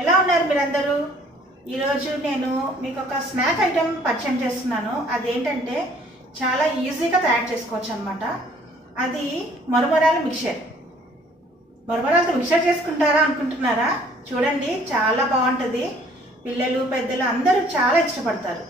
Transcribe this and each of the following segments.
ఎలా ఉన్నారు మీరందరూ? ఈరోజు నేను మీకు ఒక స్నాక్ ఐటెం పరిచయం చేస్తున్నాను. అదేంటంటే చాలా ఈజీగా తయారు చేసుకోవచ్చు అనమాట అది మరుమరాల మిక్చర్. మరుమరాలతో మిక్చర్ చేసుకుంటారా అనుకుంటున్నారా? చూడండి చాలా బాగుంటుంది. పిల్లలు పెద్దలు అందరూ చాలా ఇష్టపడతారు.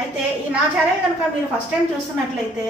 అయితే ఈ నా ఛానల్ కనుక మీరు ఫస్ట్ టైం చూస్తున్నట్లయితే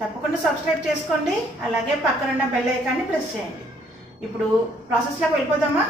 తప్పకుండా సబ్స్క్రైబ్ చేసుకోండి. అలాగే పక్కనున్న బెల్ ఐకాన్ని ప్రెస్ చేయండి. ఇప్పుడు ప్రాసెస్లోకి వెళ్ళిపోదామా?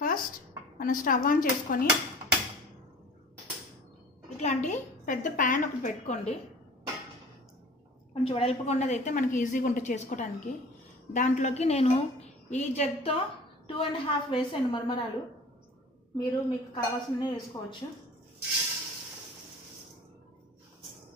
ఫస్ట్ మనం స్టవ్ ఆన్ చేసుకొని ఇట్లాంటి పెద్ద ప్యాన్ ఒకటి పెట్టుకోండి. కొంచెం వెడల్పుగా ఉన్నది అయితే మనకి ఈజీగా ఉంటుంది చేసుకోవడానికి దాంట్లోకి నేను ఈ జగ్తో టూ అండ్ హాఫ్ వేసాను మరమరాలు. మీరు మీకు కావాల్సినవి వేసుకోవచ్చు.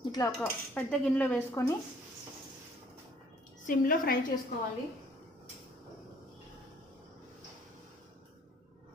ఇట్లా ఒక పెద్ద గిన్నెలో వేసుకొని సిమ్లో ఫ్రై చేసుకోవాలి.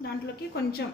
దాంట్లోకి కొంచెం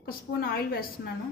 ఒక స్పూన్ ఆయిల్ వేస్తున్నాను.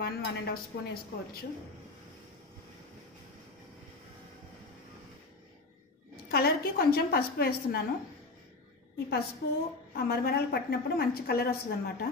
One one and half spoon వేసుకోవచ్చు. కలర్కి కొంచెం పసుపు వేస్తున్నాను. ఈ పసుపు ఆ మరమరాలు పట్టినప్పుడు మంచి కలర్ వస్తుంది అనమాట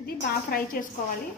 ఇది బాగా ఫ్రై చేసుకోవాలి.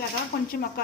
ఇట్లాగా కొంచెం ఒక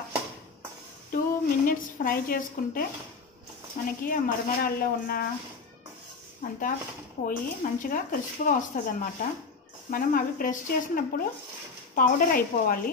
టూ మినిట్స్ ఫ్రై చేసుకుంటే మనకి ఆ మరమరాల్లో ఉన్న అంతా పోయి మంచిగా క్రిస్ప్గా వస్తుంది అనమాట మనం అవి ప్రెస్ చేసినప్పుడు పౌడర్ అయిపోవాలి.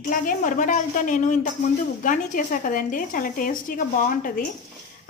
ఇట్లాగే మరమరాలతో నేను ఇంతకుముందు ఉగ్గాని చేశా కదండి చాలా టేస్టీగా బాగుంటుంది.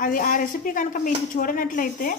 అది ఆ రెసిపీ కనుక మీకు చూడనట్లయితే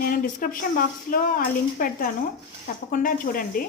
నేను డిస్క్రిప్షన్ బాక్స్లో ఆ లింక్ పెడతాను. తప్పకుండా చూడండి.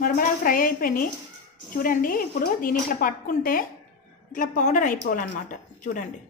మరమరాలు ఫ్రై అయిపోయినాయి. చూడండి ఇప్పుడు దీన్ని ఇట్లా పట్టుకుంటే ఇట్లా పౌడర్ అయిపోవాలన్నమాట. చూడండి.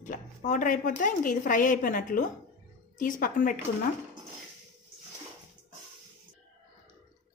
ఇట్లా పౌడర్ అయిపోతే ఇంక ఇది ఫ్రై అయిపోయినట్లు. తీసి పక్కన పెట్టుకుందాం.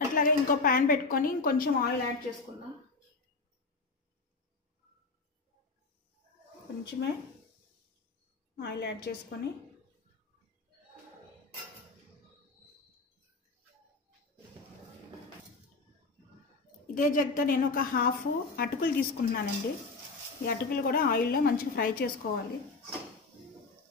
అట్లాగే ఇంకో ప్యాన్ పెట్టుకొని ఇంకొంచెం ఆయిల్ యాడ్ చేసుకుందాం. కొంచెమే ఆయిల్ యాడ్ చేసుకొని ఇదే జగ్తో నేను ఒక హాఫ్ అటుకులు తీసుకుంటున్నానండి. ఈ అటుకులు కూడా ఆయిల్లో మంచిగా ఫ్రై చేసుకోవాలి.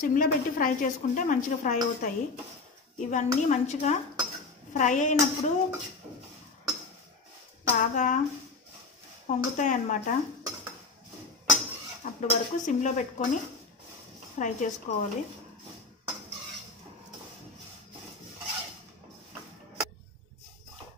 సిమ్లో పెట్టి ఫ్రై చేసుకుంటే మంచిగా ఫ్రై అవుతాయి. ఇవన్నీ మంచిగా ఫ్రై అయినప్పుడు బాగా పొంగుతాయి అన్నమాట. అప్పటి వరకు సిమ్లో పెట్టుకొని ఫ్రై చేసుకోవాలి.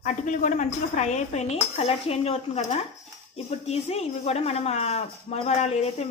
అటుకులు కూడా మంచిగా ఫ్రై అయిపోయినాయి. కలర్ చేంజ్ అవుతుంది కదా. ఇప్పుడు తీసి ఇవి కూడా మనం మరమరాలు ఏదైతే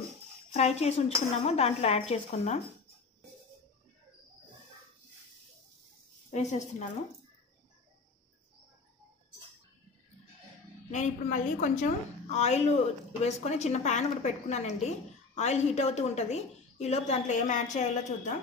ఫ్రై చేసి ఉంచుకున్నామో దాంట్లో యాడ్ చేసుకుందాం. వేసేస్తున్నాను. నేను ఇప్పుడు మళ్ళీ కొంచెం ఆయిల్ వేసుకొని చిన్న ప్యాన్ ఒకటి పెట్టుకున్నానండి. ఆయిల్ హీట్ అవుతూ ఉంటుంది. ఈలోపు దాంట్లో ఏం యాడ్ చేయాలో చూద్దాం.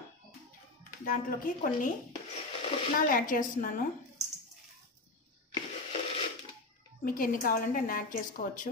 దాంట్లోకి కొన్ని పుట్నాలు యాడ్ చేస్తున్నాను. మీకు ఎన్ని కావాలంటే అన్ని యాడ్ చేసుకోవచ్చు.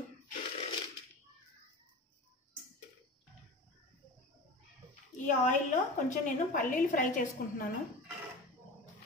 ఈ ఆయిల్లో కొంచెం నేను పల్లీలు ఫ్రై చేసుకుంటున్నాను.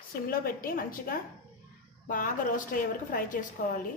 సిమ్లో పెట్టి మంచిగా బాగా రోస్ట్ అయ్యే వరకు ఫ్రై చేసుకోవాలి.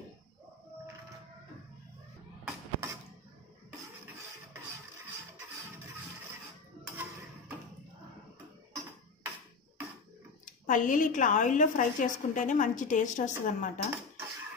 పల్లీలు ఇట్లా ఆయిల్లో ఫ్రై చేసుకుంటేనే మంచి టేస్ట్ వస్తుంది అనమాట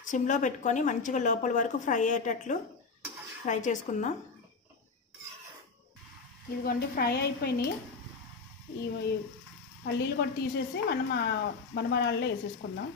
సిమ్లో పెట్టుకొని మంచిగా లోపల వరకు ఫ్రై అయ్యేటట్లు ఫ్రై చేసుకుందాం. ఇదిగోండి ఫ్రై అయిపోయినాయి. ఈ పల్లీలు కూడా తీసేసి మనం ఆ మనమరాల్లో వేసేసుకుందాం.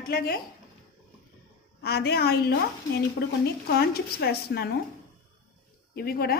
అట్లాగే అదే ఆయిల్లో నేను ఇప్పుడు కొన్ని కార్న్ చిప్స్ వేస్తున్నాను. ఇవి కూడా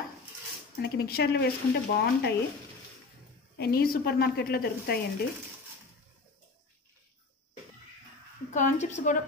మనకి మిక్చర్లో వేసుకుంటే బాగుంటాయి. ఎనీ సూపర్ మార్కెట్లో దొరుకుతాయండి. కార్న్ చిప్స్ కూడా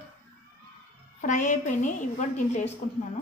ఫ్రై అయిపోయినాయి. ఇవి కూడా దీంట్లో వేసుకుంటున్నాను.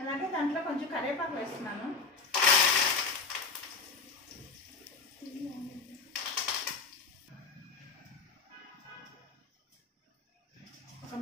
అలాగే దాంట్లో కొంచెం కరివేపాకు వేస్తున్నాను.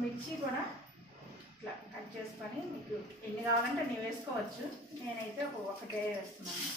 మిర్చి కూడా ఇట్లా కట్ చేసుకొని మీకు ఎన్ని కావాలంటే నీవు వేసుకోవచ్చు. నేనైతే ఒక ఒకటే వేస్తున్నాను.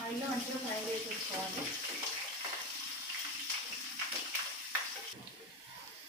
ఆయిల్లో మంచిగా ఫ్రై చేసేసుకోవాలి.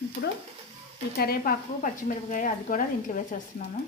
ఇప్పుడు ఈ కరివేపాకు పచ్చిమిరపకాయ అది కూడా దీంట్లో వేసేస్తున్నాను.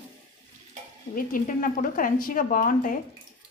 ఇవి తింటున్నప్పుడు క్రంచీగా బాగుంటాయి.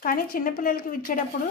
కానీ చిన్నపిల్లలకి ఇచ్చేటప్పుడు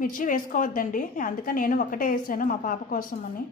మిర్చి వేసుకోవద్దండి. అందుకని నేను ఒకటే వేసాను మా పాప కోసం అని.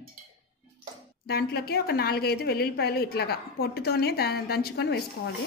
దాంట్లోకి ఒక నాలుగైదు వెల్లుల్లిపాయలు ఇట్లాగా పొట్టుతోనే ద దంచుకొని వేసుకోవాలి.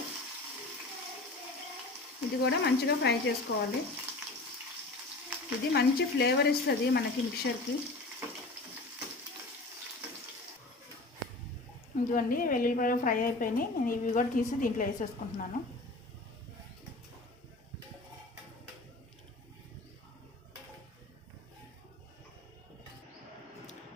ఇది కూడా మంచిగా ఫ్రై చేసుకోవాలి. ఇది మంచి ఫ్లేవర్ ఇస్తుంది మనకి మిక్చర్కి ఇదిగోండి వెల్లుల్లిపాయలు ఫ్రై అయిపోయినాయి. నేను ఇవి కూడా తీసి దీంట్లో వేసేసుకుంటున్నాను.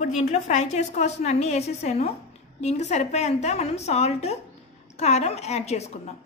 ఇప్పుడు దీంట్లో ఫ్రై చేసుకోవాల్సిన అన్నీ వేసేసాను. దీనికి సరిపోయేంత మనం సాల్ట్ కారం యాడ్ చేసుకుందాం.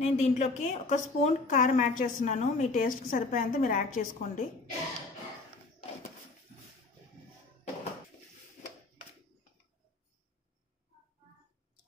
నేను దీంట్లోకి ఒక స్పూన్ కారం యాడ్ చేస్తున్నాను. మీ టేస్ట్కి సరిపోయేంత మీరు యాడ్ చేసుకోండి.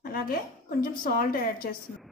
అలాగే కొంచెం సాల్ట్ యాడ్ చేస్తున్నాం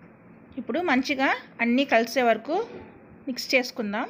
ఇప్పుడు మంచిగా అన్నీ కలిసే వరకు మిక్స్ చేసుకుందాం.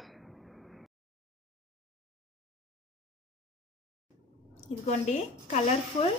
ఇదిగోండి colourful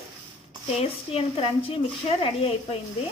tasty and crunchy mixture ready అయిపోయింది.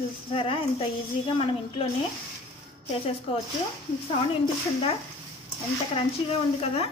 చూస్తారా? ఎంత ఈజీగా మనం ఇంట్లోనే చేసేసుకోవచ్చు. మీకు సౌండ్ వినిపిస్తుందా? ఎంత క్రంచీగా ఉంది కదా?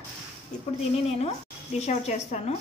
ఇప్పుడు దీన్ని నేను డిష్ అవుట్ చేస్తాను.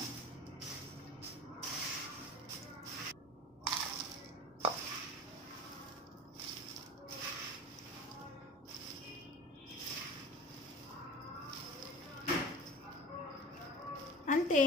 అంతే.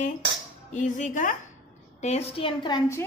ఈజీగా టేస్టీ అండ్ క్రంచీ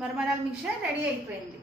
మరమరాల మిక్చర్ రెడీ అయిపోయింది.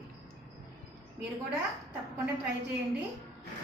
మీరు కూడా తప్పకుండా ట్రై చేయండి.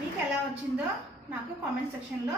మీకు ఎలా వచ్చిందో నాకు కామెంట్ సెక్షన్లో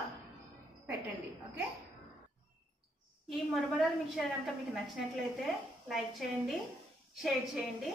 పెట్టండి ఓకే? ఈ మరమరాల మిక్చర్ కనుక మీకు నచ్చినట్లయితే లైక్ చేయండి షేర్ చేయండి.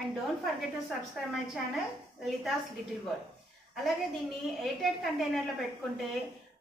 And don't forget to subscribe my channel Lalitha's little world. అలాగే దీన్ని ఎయిట్ ఎయిట్ కంటైనర్లో పెట్టుకుంటే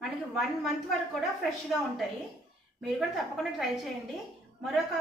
మనకి వన్ మంత్ వరకు కూడా ఫ్రెష్గా ఉంటాయి. మీరు కూడా తప్పకుండా ట్రై చేయండి. మరొక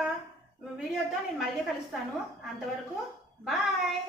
వీడియోతో నేను మళ్ళీ కలుస్తాను. అంతవరకు బాయ్.